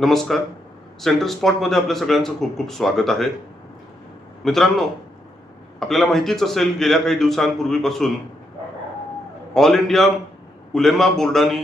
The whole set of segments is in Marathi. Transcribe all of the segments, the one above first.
नमस्कार. सेंट्रल स्पॉटमध्ये आपल्या सगळ्यांचं खूप खूप स्वागत आहे. मित्रांनो आपल्याला माहितीच असेल गेल्या काही दिवसांपूर्वीपासून ऑल इंडिया उलेमा बोर्डाने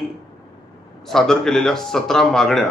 सादर केलेल्या सतरा मागण्या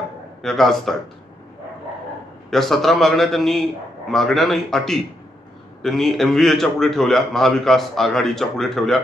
या गाजत आहेत या सतरा मागण्या त्यांनी मागण्या नाही अटी त्यांनी एम व्ही एच्या पुढे ठेवल्या महाविकास आघाडीच्या पुढे ठेवल्या.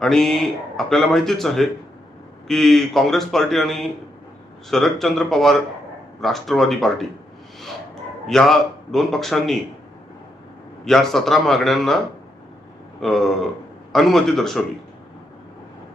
आणि आपल्याला माहितीच आहे की काँग्रेस पार्टी आणि शरदचंद्र पवार राष्ट्रवादी पार्टी. या दोन पक्षांनी या सतरा मागण्यांना अनुमती दर्शवली.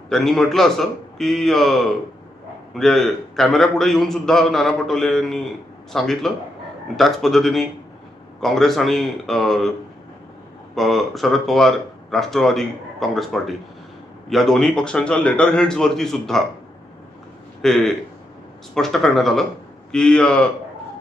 त्यांनी म्हटलं असं की म्हणजे कॅमेऱ्यापुढे येऊन सुद्धा नाना पटोले यांनी सांगितलं. त्याच पद्धतीने काँग्रेस आणि प- शरद पवार राष्ट्रवादी काँग्रेस पार्टी. या दोन्ही पक्षांच्या लेटर हेड्सवरती सुद्धा हे स्पष्ट करण्यात आलं की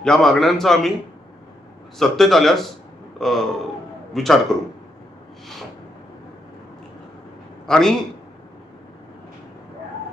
या मागण्यांचा आम्ही सत्तेत आल्यास विचार करू. आणि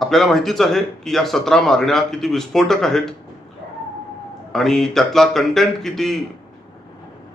आपल्याला माहितीच आहे की या सतरा मागण्या किती विस्फोटक आहेत आणि त्यातला कंटेंट किती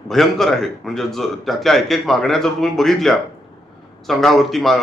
भयंकर आहे. म्हणजे ज त्यातल्या एक एक मागण्या जर तुम्ही बघितल्या संघावरती मा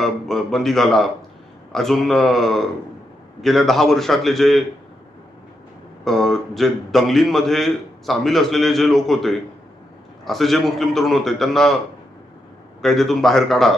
बंदी घाला अजून गेल्या दहा वर्षातले जे जे दंगलींमध्ये सामील असलेले जे लोक होते असे जे मुस्लिम तरुण होते त्यांना कैदेतून बाहेर काढा.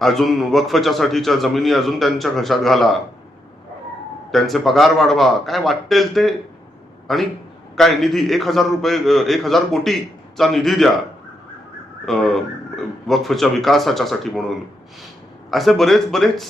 अजून वक्फच्या साठीच्या जमिनी अजून त्यांच्या घशात घाला. त्यांचे पगार वाढवा. काय वाटेल ते? आणि काय निधी? एक हजार रुपये एक हजार कोटीचा निधी द्या. वक्फच्या विकासाच्यासाठी म्हणून. असे बरेच बरेच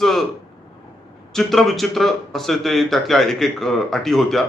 चित्रविचित्र चित्र विचित्र असे ते त्यातल्या एक एक अटी होत्या.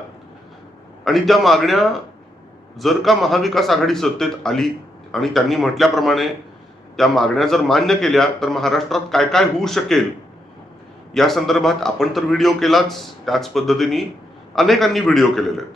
आणि त्या मागण्या जर का महाविकास आघाडी सत्तेत आली आणि त्यांनी म्हटल्याप्रमाणे त्या मागण्या जर मान्य केल्या तर महाराष्ट्रात काय काय होऊ शकेल? या संदर्भात आपण तर व्हिडिओ केलाच त्याच पद्धतीने अनेकांनी व्हिडिओ केलेले आहेत.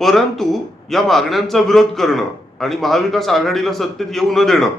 परंतु या मागण्यांचा विरोध करणं आणि महाविकास आघाडीला सत्तेत येऊ न देणं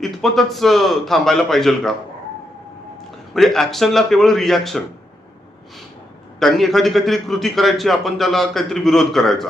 इतपतच थांबायला पाहिजे का? म्हणजे ऍक्शनला केवळ रिॲक्शन त्यांनी एखादी काहीतरी कृती करायची आपण त्याला काहीतरी विरोध करायचा.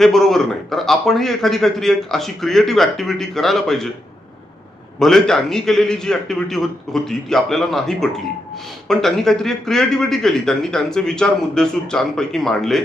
हे बरोबर नाही. तर आपणही एखादी काहीतरी एक अशी क्रिएटिव्ह ऍक्टिव्हिटी करायला पाहिजे. भले त्यांनी केलेली जी ऍक्टिव्हिटी होती ती आपल्याला नाही पटली. पण त्यांनी काहीतरी एक क्रिएटिव्हिटी केली. त्यांनी त्यांचे विचार मुद्देसूद छानपैकी मांडले.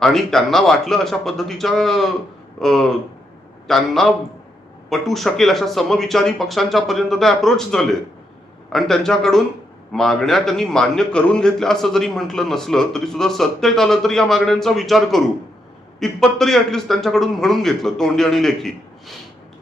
आणि त्यांना वाटलं अशा पद्धतीच्या त्यांना पटू शकेल अशा समविचारी पक्षांच्या पर्यंत ते अप्रोच झाले. आणि त्यांच्याकडून मागण्या त्यांनी मान्य करून घेतल्या असं जरी म्हटलं नसलं तरी सुद्धा सत्तेत आलं तर या मागण्यांचा विचार करू. इतपत तरी ऍटलिस्ट त्यांच्याकडून म्हणून घेतलं तोंडी आणि लेखी.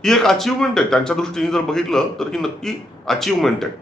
ही एक अचिव्हमेंट आहे. त्यांच्या दृष्टीने जर बघितलं तर ही नक्की अचिव्हमेंट आहे.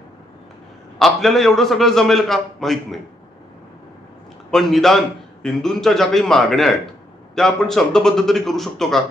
आपल्याला एवढं सगळं जमेल का? माहीत नाही. पण निदान हिंदूंच्या ज्या काही मागण्या आहेत त्या आपण शब्दबद्ध तरी करू शकतो का?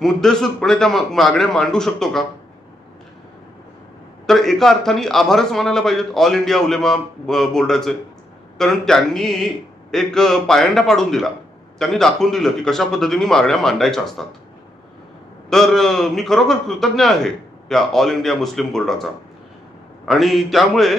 मुद्देसूदपणे त्या मागण्या मांडू शकतो का? तर एका अर्थाने आभारच मानायला पाहिजेत ऑल इंडिया उलेमा बोर्डाचे. कारण त्यांनी एक पायंडा पाडून दिला. त्यांनी दाखवून दिलं की कशा पद्धतीने मागण्या मांडायच्या असतात. तर मी खरोखर कृतज्ञ आहे या ऑल इंडिया मुस्लिम बोर्डाचा. आणि त्यामुळे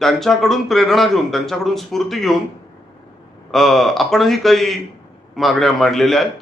त्यांच्याकडून प्रेरणा घेऊन त्यांच्याकडून स्फूर्ती घेऊन आपणही काही मागण्या मांडलेल्या आहेत.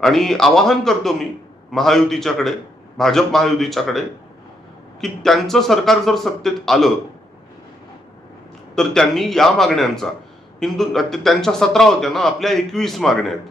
आणि आवाहन करतो मी महायुतीच्याकडे भाजप महायुतीच्याकडे की त्यांचं सरकार जर सत्तेत आलं तर त्यांनी या मागण्यांचा हिंदू त्यांच्या सतरा होत्या ना आपल्या एकवीस मागण्या आहेत.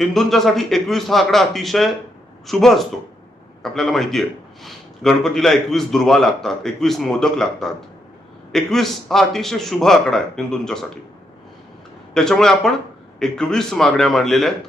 हिंदूंच्यासाठी एकवीस हा आकडा अतिशय शुभ असतो. आपल्याला माहिती आहे. गणपतीला एकवीस दुर्वा लागतात एकवीस मोदक लागतात. एकवीस हा अतिशय शुभ आकडा आहे हिंदूंच्यासाठी. त्याच्यामुळे आपण एकवीस मागण्या मांडलेल्या आहेत.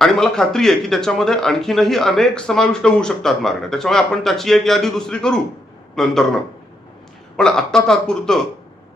आणि मला खात्री आहे की त्याच्यामध्ये आणखीनही अनेक समाविष्ट होऊ शकतात मागण्या. त्याच्यामुळे आपण त्याची एक यादी दुसरी करू नंतरनं. पण आत्ता तात्पुरतं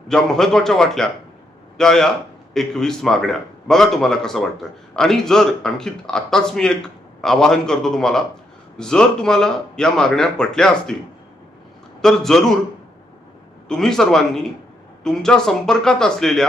ज्या महत्त्वाच्या वाटल्या त्या या एकवीस मागण्या. बघा तुम्हाला कसं वाटतंय. आणि जर आणखी आत्ताच मी एक आवाहन करतो तुम्हाला जर तुम्हाला या मागण्या पटल्या असतील तर जरूर तुम्ही सर्वांनी तुमच्या संपर्कात असलेल्या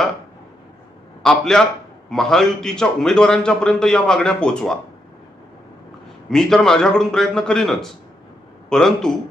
आपल्या महायुतीच्या उमेदवारांच्या पर्यंत या मागण्या पोचवा. मी तर माझ्याकडून प्रयत्न करीनच. परंतु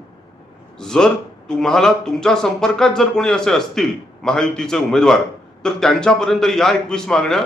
जर तुम्हाला तुमच्या संपर्कात जर कोणी असे असतील महायुतीचे उमेदवार तर त्यांच्यापर्यंत या एकवीस मागण्या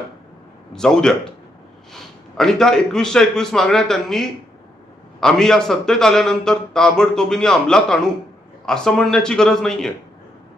जाऊ द्यात. आणि त्या एकवीसच्या एकवीस मागण्या त्यांनी आम्ही या सत्तेत आल्यानंतर ताबडतोबीने अंमलात आणू असं म्हणण्याची गरज नाहीये.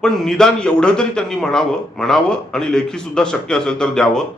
पण निदान एवढं तरी त्यांनी म्हणावं म्हणावं आणि लेखी सुद्धा शक्य असेल तर द्यावं.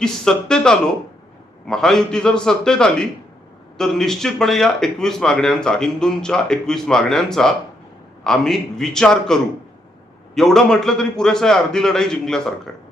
की सत्तेत आलो महायुती जर सत्तेत आली तर निश्चितपणे या एकवीस मागण्यांचा हिंदूंच्या एकवीस मागण्यांचा आम्ही विचार करू. एवढं म्हटलं तरी पुरेसं अर्धी लढाई जिंकल्यासारखं आहे.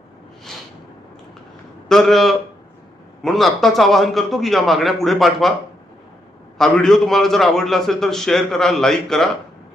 तर म्हणून आत्ताच आवाहन करतो की या मागण्या पुढे पाठवा. हा व्हिडिओ तुम्हाला जर आवडला असेल तर शेअर करा लाईक करा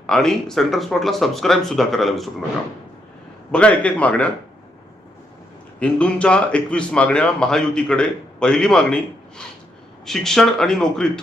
आणि सेंटर स्पॉटला सबस्क्राईब सुद्धा करायला विसरू नका. बघा एक एक मागण्या. हिंदूंच्या एकवीस मागण्या महायुतीकडे पहिली मागणी शिक्षण आणि नोकरीत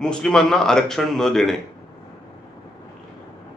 मुस्लिमांना आरक्षण न देणे.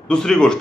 दुसरी गोष्ट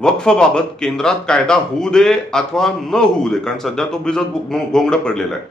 वक्फ बाबत केंद्रात कायदा होऊ दे अथवा न होऊ दे कारण सध्या तो भिजत गो- गोंगडं पडलेला आहे.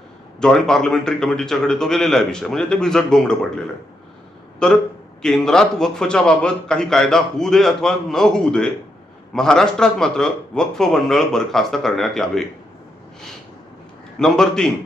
जॉईंट पार्लमेंटरी कमिटीच्याकडे तो गेलेला आहे विषय म्हणजे ते भिजत गोंगडं पडलेलं आहे. तर केंद्रात वक्फच्या बाबत काही कायदा होऊ दे अथवा न होऊ दे महाराष्ट्रात मात्र वक्फ मंडळ बरखास्त करण्यात यावे. नंबर तीन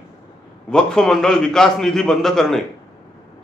वक्फ मंडळ विकास निधी बंद करणे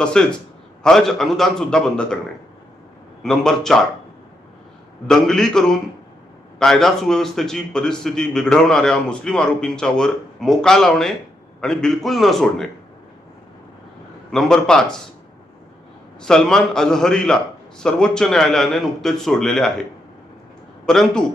तसेच हज अनुदान सुद्धा बंद करणे. नंबर चार दंगली करून कायदा सुव्यवस्थेची परिस्थिती बिघडवणाऱ्या मुस्लिम आरोपींच्यावर मोका लावणे आणि बिलकुल न सोडणे. नंबर पाच सलमान अझहरीला सर्वोच्च न्यायालयाने नुकतेच सोडलेले आहे. परंतु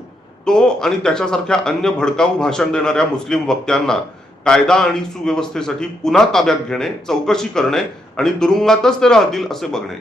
तो आणि त्याच्यासारख्या अन्य भडकाऊ भाषण देणाऱ्या मुस्लिम वक्त्यांना कायदा आणि सुव्यवस्थेसाठी पुन्हा ताब्यात घेणे चौकशी करणे आणि तुरुंगातच ते राहतील असे बघणे.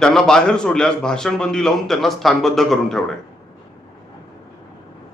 त्यांना बाहेर सोडल्यास भाषणबंदी लावून त्यांना स्थानबद्ध करून ठेवणे.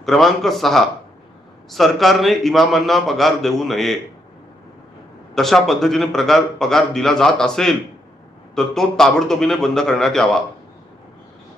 क्रमांक सहा सरकारने इमामांना पगार देऊ नये. तशा पद्धतीने पगार पगार दिला जात असेल तर तो ताबडतोबीने बंद करण्यात यावा.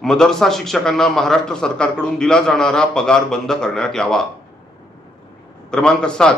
मदरसा शिक्षकांना महाराष्ट्र सरकारकडून दिला जाणारा पगार बंद करण्यात यावा. क्रमांक सात.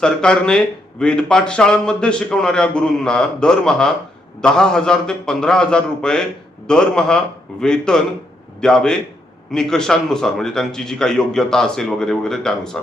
सरकारने वेदपाठ शाळांमध्ये शिकवणाऱ्या गुरूंना दरमहा दहा हजार ते पंधरा हजार रुपये दरमहा वेतन द्यावे निकषांनुसार म्हणजे त्यांची जी काही योग्यता असेल वगैरे वगैरे त्यानुसार.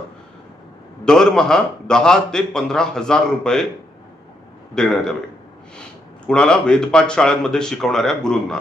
दरमहा दहा ते पंधरा हजार रुपये देण्यात यावे. कुणाला? वेदपाठ शाळांमध्ये शिकवणाऱ्या गुरूंना.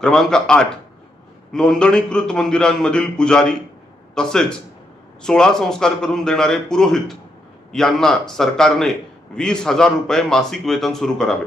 क्रमांक आठ. नोंदणीकृत मंदिरांमधील पुजारी तसेच सोळा संस्कार करून देणारे पुरोहित यांना सरकारने वीस हजार रुपये मासिक वेतन सुरू करावे.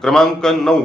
क्रमांक नऊ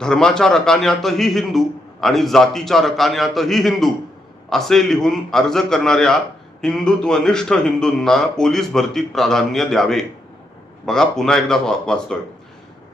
धर्माच्या रकान्यातही हिंदू आणि जातीच्या रकान्यातही हिंदू असे लिहून अर्ज करणाऱ्या हिंदुत्वनिष्ठ हिंदूंना पोलीस भरतीत प्राधान्य द्यावे. बघा पुन्हा एकदा वा- वाचतोय.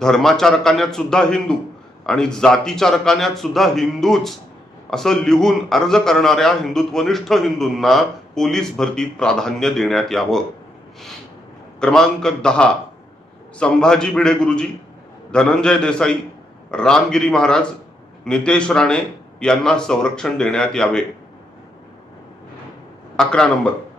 धर्माच्या रकान्यात सुद्धा हिंदू आणि जातीच्या रकान्यात सुद्धा हिंदूच असं लिहून अर्ज करणाऱ्या हिंदुत्वनिष्ठ हिंदूंना पोलीस भरतीत प्राधान्य देण्यात यावं. क्रमांक दहा संभाजी भिडे गुरुजी धनंजय देसाई रामगिरी महाराज नितेश राणे यांना संरक्षण देण्यात यावे. अकरा नंबर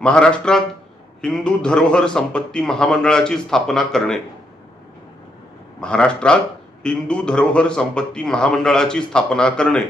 महाराष्ट्रात हिंदू धरोहर संपत्ती महामंडळाची स्थापना करणे. महाराष्ट्रात हिंदू धरोहर संपत्ती महामंडळाची स्थापना करणे.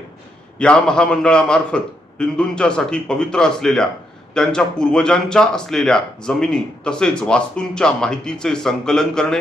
या महामंडळामार्फत हिंदूंच्यासाठी पवित्र असलेल्या त्यांच्या पूर्वजांच्या असलेल्या जमिनी तसेच वास्तूंच्या माहितीचे संकलन करणे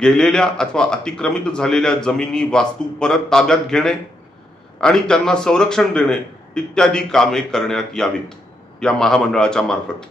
गेलेल्या अथवा अतिक्रमित झालेल्या जमिनी वास्तू परत ताब्यात घेणे आणि त्यांना संरक्षण देणे इत्यादी कामे करण्यात यावीत या महामंडळाच्या मार्फत.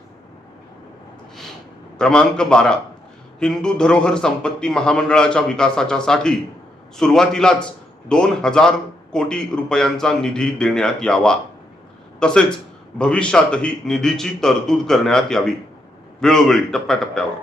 क्रमांक बारा हिंदू धरोहर संपत्ती महामंडळाच्या विकासाच्या साठी सुरुवातीलाच दोन हजार कोटी रुपयांचा निधी देण्यात यावा. तसेच भविष्यातही निधीची तरतूद करण्यात यावी. वेळोवेळी टप्प्याटप्प्यावर.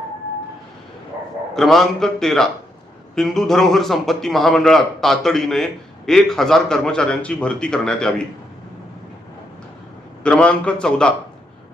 क्रमांक तेरा. हिंदू धरोहर संपत्ती महामंडळात तातडीने एक हजार कर्मचाऱ्यांची भरती करण्यात यावी. क्रमांक चौदा.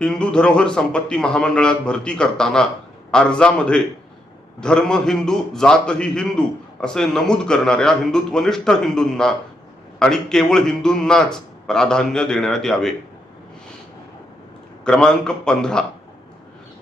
हिंदू धरोहर संपत्ती महामंडळात भरती करताना अर्जामध्ये धर्म हिंदू जातही हिंदू असे नमूद करणाऱ्या हिंदुत्वनिष्ठ हिंदूंना आणि केवळ हिंदूंनाच प्राधान्य देण्यात यावे. क्रमांक पंधरा.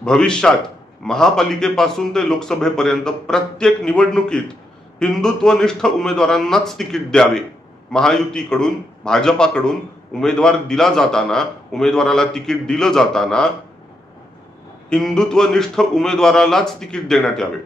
भविष्यात महापालिकेपासून ते लोकसभेपर्यंत प्रत्येक निवडणुकीत हिंदुत्वनिष्ठ उमेदवारांनाच तिकीट द्यावे. महायुतीकडून भाजपाकडून उमेदवार दिला जाताना उमेदवाराला तिकीट दिलं जाताना हिंदुत्वनिष्ठ उमेदवारालाच तिकीट देण्यात यावे.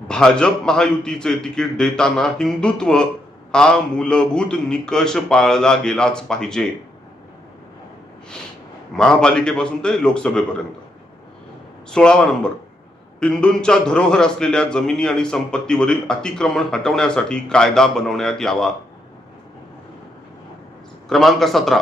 भाजप महायुतीचे तिकीट देताना हिंदुत्व हा मूलभूत निकष पाळला गेलाच पाहिजे. महापालिकेपासून ते लोकसभेपर्यंत. सोळावा नंबर. हिंदूंच्या धरोहर असलेल्या जमिनी आणि संपत्तीवरील अतिक्रमण हटवण्यासाठी कायदा बनवण्यात यावा. क्रमांक सतरा.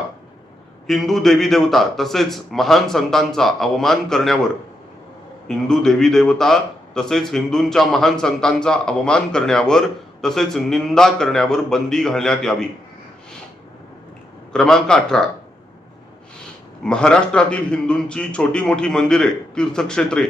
हिंदू देवी देवता तसेच महान संतांचा अवमान करण्यावर. हिंदू देवी देवता तसेच हिंदूंच्या महान संतांचा अवमान करण्यावर तसेच निंदा करण्यावर बंदी घालण्यात यावी. क्रमांक अठरा. महाराष्ट्रातील हिंदूंची छोटी मोठी मंदिरे तीर्थक्षेत्रे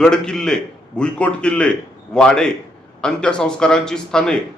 गड किल्ले भुईकोट किल्ले वाडे अंत्यसंस्कारांची स्थाने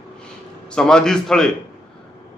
समाधीस्थळे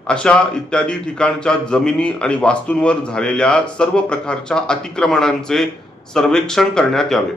अशा इत्यादी ठिकाणच्या जमिनी आणि वास्तूंवर झालेल्या सर्व प्रकारच्या अतिक्रमणांचे सर्वेक्षण करण्यात यावे.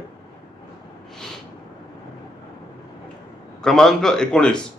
क्रमांक एकोणीस.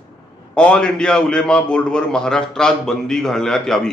ऑल इंडिया उलेमा बोर्डवर महाराष्ट्रात बंदी घालण्यात यावी.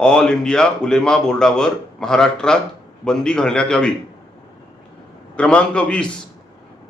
ऑल इंडिया उलेमा बोर्डावर महाराष्ट्रात बंदी घालण्यात यावी. क्रमांक वीस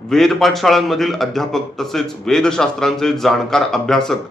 वेद पाठशाळांमधील अध्यापक तसेच वेदशास्त्रांचे जाणकार अभ्यासक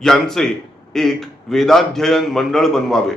यांचे एक वेदाध्ययन मंडळ बनवावे.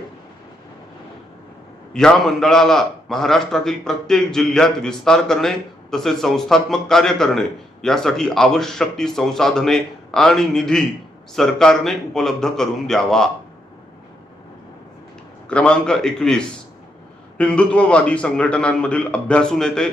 या मंडळाला महाराष्ट्रातील प्रत्येक जिल्ह्यात विस्तार करणे तसेच संस्थात्मक कार्य करणे यासाठी आवश्यक ती संसाधने आणि निधी सरकारने उपलब्ध करून द्यावा. क्रमांक एकवीस. हिंदुत्ववादी संघटनांमधील अभ्यासू नेते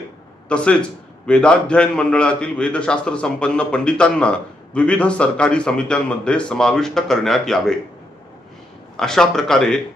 तसेच वेदाध्ययन मंडळातील वेदशास्त्र संपन्न पंडितांना विविध सरकारी समित्यांमध्ये समाविष्ट करण्यात यावे. अशा प्रकारे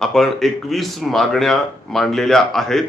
आपण एकवीस मागण्या मांडलेल्या आहेत.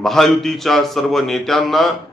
महायुतीच्या सर्व नेत्यांना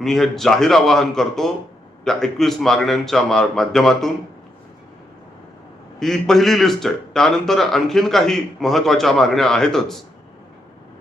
मी हे जाहीर आवाहन करतो त्या एकवीस मागण्यांच्या मा- माध्यमातून. ही पहिली लिस्ट आहे. त्यानंतर आणखीन काही महत्त्वाच्या मागण्या आहेतच.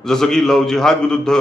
जसं की लव जिहाद विरुद्ध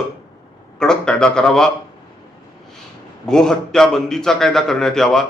कडक कायदा करावा. गोहत्या बंदीचा कायदा करण्यात यावा.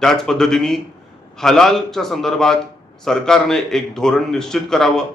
त्याच पद्धतीने हलालच्या संदर्भात सरकारने एक धोरण निश्चित करावं.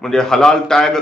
म्हणजे हलाल टॅग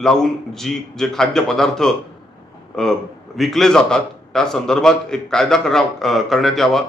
लावून जी जे खाद्यपदार्थ विकले जातात त्या संदर्भात एक कायदा करा करण्यात यावा.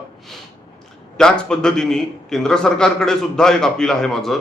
त्याच पद्धतीने केंद्र सरकारकडे सुद्धा एक अपील आहे माझं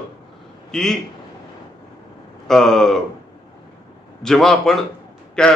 की अ, जेव्हा आपण कॅ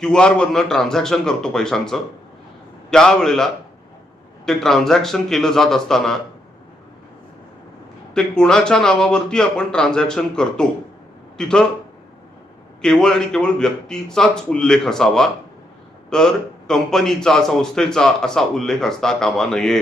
क्यू आर वरनं ट्रान्झॅक्शन करतो पैशांचं त्यावेळेला ते ट्रान्झॅक्शन केलं जात असताना ते कुणाच्या नावावरती आपण ट्रान्झॅक्शन करतो? तिथं केवळ आणि केवळ व्यक्तीचाच उल्लेख असावा तर कंपनीचा संस्थेचा असा उल्लेख असता कामा नये.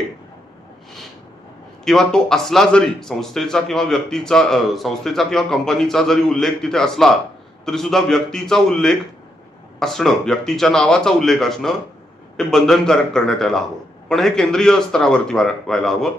किंवा तो असला जरी संस्थेचा किंवा व्यक्तीचा संस्थेचा किंवा कंपनीचा जरी उल्लेख तिथे असला तरी सुद्धा व्यक्तीचा उल्लेख असणं व्यक्तीच्या नावाचा उल्लेख असणं हे बंधनकारक करण्यात यायला हवं. पण हे केंद्रीय स्तरावरती व्हायला हवं.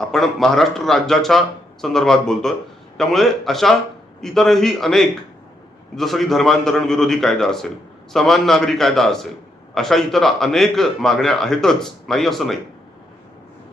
आपण महाराष्ट्र राज्याच्या संदर्भात बोलतोय. त्यामुळे अशा इतरही अनेक जसं की धर्मांतरण विरोधी कायदा असेल समान नागरी कायदा असेल अशा इतर अनेक मागण्या आहेतच नाही असं नाही.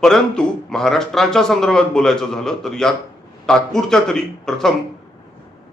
परंतु महाराष्ट्राच्या संदर्भात बोलायचं झालं तर या तात्पुरत्या तरी प्रथम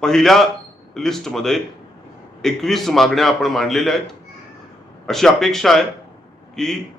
पहिल्या लिस्टमध्ये एकवीस मागण्या आपण मांडलेल्या आहेत. अशी अपेक्षा आहे की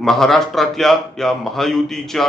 महाराष्ट्रातल्या या महायुतीच्या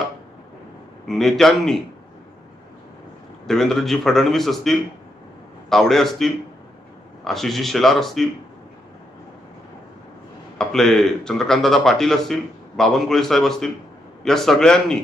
नेत्यांनी देवेंद्रजी फडणवीस असतील तावडे असतील आशिषजी शेलार असतील आपले चंद्रकांतदादा पाटील असतील बावनकुळे साहेब असतील या सगळ्यांनी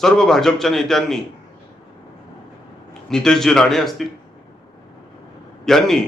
सर्व भाजपच्या नेत्यांनी नितेशजी राणे असतील यांनी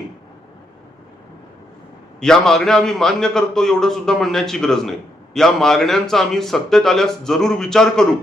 या मागण्या आम्ही मान्य करतो एवढं सुद्धा म्हणण्याची गरज नाही. या मागण्यांचा आम्ही सत्तेत आल्यास जरूर विचार करू.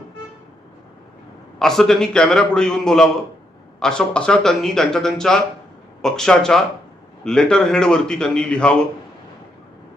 असं त्यांनी कॅमेऱ्यापुढे पुढे येऊन बोलावं. अशा अशा त्यांनी त्यांच्या त्यांच्या पक्षाच्या लेटर हेडवरती त्यांनी लिहावं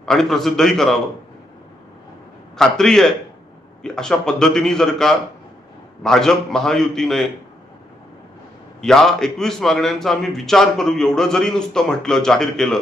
आणि प्रसिद्धही करावं. खात्री आहे की अशा पद्धतीने जर का भाजप महायुतीने या एकवीस मागण्यांचा आम्ही विचार करू एवढं जरी नुसतं म्हटलं जाहीर केलं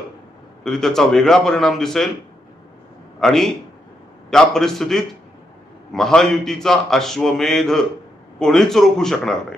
तरी त्याचा वेगळा परिणाम दिसेल. आणि त्या परिस्थितीत महायुतीचा अश्वमेध कोणीच रोखू शकणार नाही.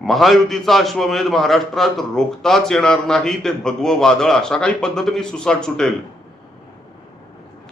महायुतीचा अश्वमेध महाराष्ट्रात रोखताच येणार नाही ते भगवं वादळ अशा काही पद्धतीने सुसाट सुटेल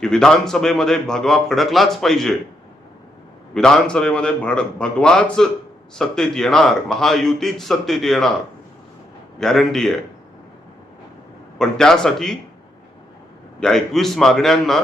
की विधानसभेमध्ये भगवा फडकलाच पाहिजे. विधानसभेमध्ये भड भगवाच सत्तेत येणार महायुतीच सत्तेत येणार गॅरंटी आहे. पण त्यासाठी या एकवीस मागण्यांना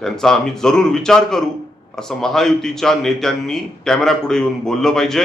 त्यांचा आम्ही जरूर विचार करू. असं महायुतीच्या नेत्यांनी कॅमेरा पुढे येऊन बोललं पाहिजे.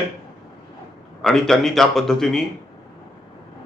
आणि त्यांनी त्या पद्धतीने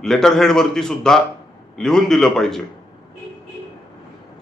लेटर हेडवरती सुद्धा लिहून दिलं पाहिजे.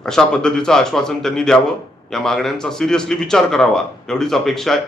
अशा पद्धतीचं आश्वासन त्यांनी द्यावं. या मागण्यांचा सिरियसली विचार करावा. एवढीच अपेक्षा आहे.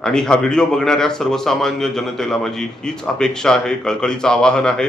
आणि हा व्हिडिओ बघणाऱ्या सर्वसामान्य जनतेला माझी हीच अपेक्षा आहे कळकळीचं आवाहन आहे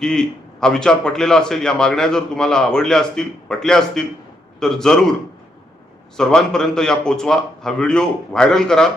की हा विचार पटलेला असेल या मागण्या जर तुम्हाला आवडल्या असतील पटल्या असतील तर जरूर सर्वांपर्यंत या पोचवा. हा व्हिडिओ व्हायरल करा.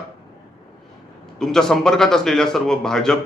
तुमच्या संपर्कात असलेल्या सर्व भाजप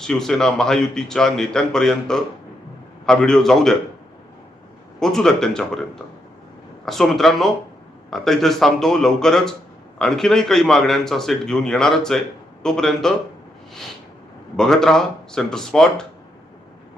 शिवसेना महायुतीच्या नेत्यांपर्यंत हा व्हिडिओ जाऊ द्या. पोचू द्यात त्यांच्यापर्यंत. असो मित्रांनो आता इथेच थांबतो. लवकरच आणखीनही काही मागण्यांचा सेट घेऊन येणारच आहे. तोपर्यंत बघत राहा. Centre spot.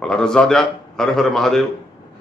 मला रजा द्या. हर हर महादेव.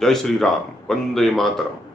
जय श्रीराम. वंदे मातरम.